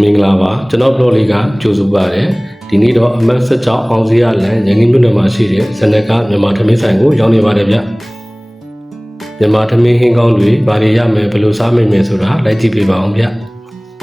မင်္ဂလာပါကျွန်တော် blog လေးကကြိုဆိုပါရစေဒီနေ့တော့အမတ်ဆက်ကြောင်းအောင်စရလန်ရန်ကုန်မြို့နယ်မှာရှိတဲ့ဇနကမြန်မာထမင်းဆိုင်ကိုရောက်နေပါတယ်ဗျမြန်မာထမင်းဟင်းကောင်းတွေဘာတွေရမယ်ဘယ်လိုစားမိမယ်ဆိုတာလိုက်ကြည့်ပေးပါအောင်ဗျ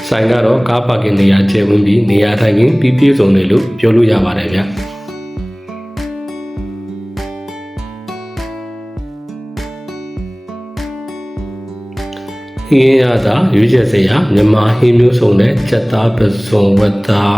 ဆိုင်ကတော့ကားပါကင်နေရာကျယ်ဝန်းပြီးနေရာထိုင်ခင်းပြီးပြည့်စုံတယ်လို့ပြောလို့ရပါတယ်ဗျ ဟင်းရတာရွေးချက်စရာမြန်မာဟင်းမျိုးစုံနဲ့ချက်သားပစုံဝတ်သား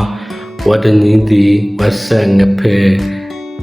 ဝတ္တနည်းတီဝတ်ဆက်ငဖဲ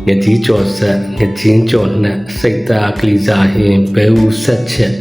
ငကြီးကြော်ဆက်ငချင်းကြော်နဲ့စိတ်သားကလီစာဟင်းဘဲဦးဆက်ချက်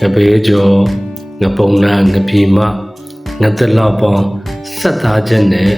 ငဘေးကြော်ငပုံနာငပြေမငတလောက်ပေါင်းဆက်သားချက်နဲ့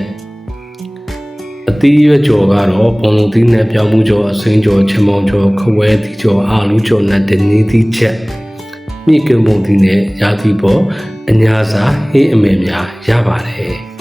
အသီးရွက်ကြော်ကတော့ပုံလုံးသီးနဲ့ပြောင်းမှုကြော်အစိမ်းကြော်ချမောင်ကြော်ခဝဲသီးကြော်အာလူကြော်နဲ့တနည်းသီးချက် မိကမုံသီးနဲ့ရာသီပေါ်အညာစာဟင်းအမေများရပါတယ်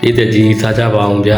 ပြည်သက်ကြီးစားကြပါအောင်ဗျ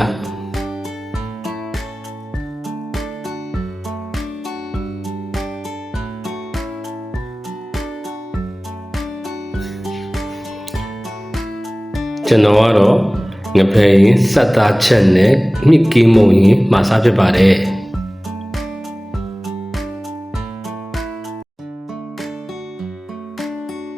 ကျွန်တော်ကတော့ငဖယ်ရင်စက်သားချက်နဲ့မြစ်ကင်းမုံရင်မာစားဖြစ်ပါတယ်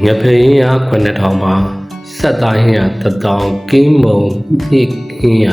ငဖယ်ရင်က9000ပါဆက်သားဟင်းက1000ကင်းမုံမြစ်ဟင်းက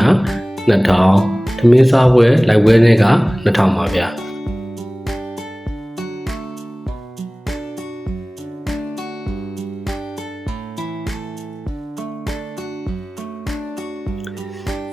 2000ဓမင်းစားပွဲလိုက်ပွဲတွေက2000ပါဗျာ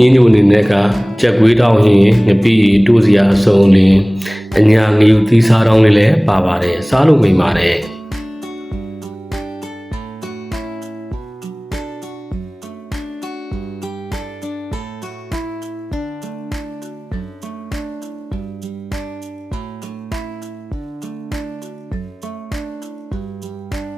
ရင်းညိုအနေနဲ့ကကြက်ကွေးတောင်းရင်ငပိတိုးစရာအစုံလင်းအညာငယူသီးစားတောင်းလေးလည်းပါပါတယ်စားလို့မိန်ပါတယ်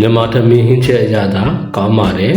မြန်မာသမင်းဟင်းချက်အရသာကောင်းပါတယ်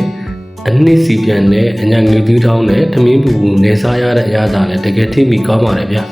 အနှစ်စီပြန်နဲ့အညာငွေသီးထောင်းနဲ့သမင်းပူပူနေစားရတဲ့အရသာလည်းတကယ်ထိမိကောင်းပါတယ်ဗျာ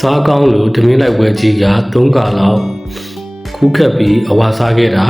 စားကောင်းလို့ဓမင်းလိုက်ဝဲကြီးက၃ကာလောက်ခုခက်ပြီးအဝါစားခဲ့တာ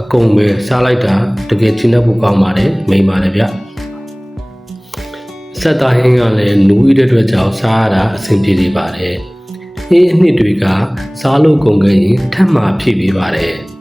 အကုန်ပဲစားလိုက်တာတကယ်ချင်းတဲ့ဖို့ကောင်းပါတယ်မိန်ပါတယ်ဗျဆက်သားဟင်းကလည်းနူးဤတဲ့အတွက်ကြောင့်စားရတာအဆင်ပြေနေပါတယ်။အေးအနှစ်တွေကစားလို့ကုန်ခဲ့ရင်ထပ်မှဖြစ်ပြီးပါတယ်။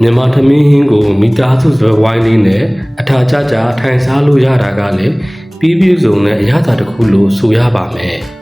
မြန်မာသမင်းဟင်းကိုမိသားစုစွဲဝိုင်းလေးနဲ့အထာကြကြထိုင်စားလို့ရတာကလည်း ပြီးပြည့်စုံတဲ့အရသာတစ်ခုလို့ဆိုရပါမယ်။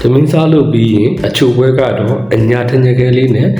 သမင်းစားလို့ပြီးရင်အချိုပွဲကတော့အညာထညကဲလေးနဲ့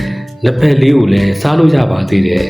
လက်ဖက်လေးကိုလည်းစားလို့ရပါသေးတယ်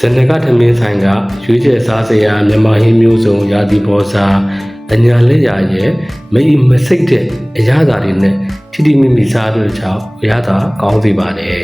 ဇနကထမင်းဆိုင်ကရွေးချယ်စားစရာမြန်မာဟင်းမျိုးစုံရာသီပေါ်စားအညာလက်ရရဲ့မိမစိတ်တဲ့အရသာတွေနဲ့ထိတိမိမိစားလို့ကြောင့်အရသာကောင်းစေပါတယ်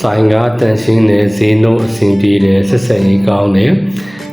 ဆိုင်ကတန်ရှင်းတဲ့ဈေးနှုန်းအဆင်ပြေတဲ့ဆက်ဆက်ရေးကောင်းတဲ့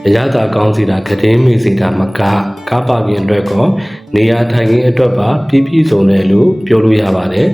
အရသာကောင်းစီတာကတင်းမိစီတာမကကားပါကင်အတွက်ကောနေရာထိုင်ခင်းအတွက်ပါပြည့်ပြည့်စုံတယ်လို့ပြောလို့ရပါတယ်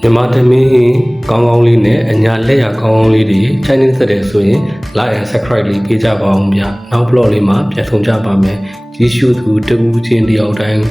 မြန်မာသမင်းဟင်းကောင်းကောင်းလေးနဲ့အညာလက်ရကောင်းကောင်းလေးတွေ Chinese သက်တယ်ဆိုရင် like and subscribe လေးပေးကြပါအောင်ဗျနောက် blog လေးမှာပြန်ဆောင်ကြပါမယ်ကြီးရှုသူတကူချင်းတယောက်တိုင်း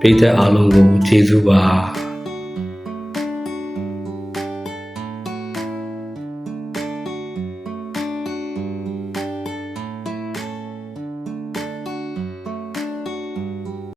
ပြည်သက်အားလုံးကိုကျေးဇူးပါ